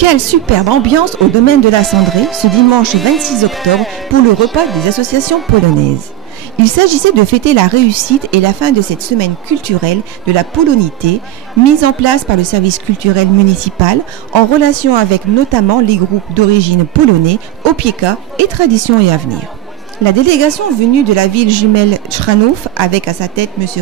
Quelle superbe ambiance au domaine de la Cendrée ce dimanche 26 octobre pour le repas des associations polonaises. Il s'agissait de fêter la réussite et la fin de cette semaine culturelle de la polonité, mise en place par le service culturel municipal en relation avec notamment les groupes d'origine polonais, Opieka et Tradition et Avenir. La délégation venue de la ville jumelle Chranów, avec à sa tête M.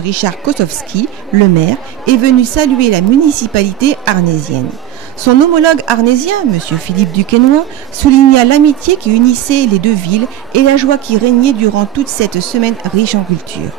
Richard Kosowski, le maire, est venue saluer la municipalité arnésienne. Son homologue arnésien, M. Philippe Duquesnoy, souligna l'amitié qui unissait les deux villes et la joie qui régnait durant toute cette semaine riche en culture.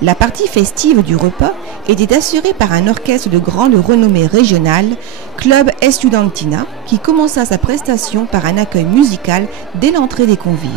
La partie festive du repas était assurée par un orchestre de grande renommée régionale, Club Estudantina, qui commença sa prestation par un accueil musical dès l'entrée des convives.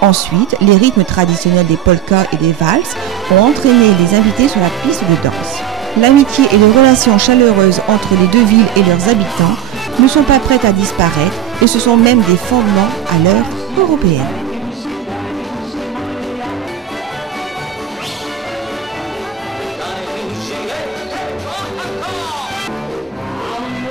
Ensuite, les rythmes traditionnels des polkas et des valses ont entraîné les invités sur la piste de danse. L'amitié et les relations chaleureuses entre les deux villes et leurs habitants ne sont pas prêtes à disparaître et ce sont même des fondements à l'heure européenne.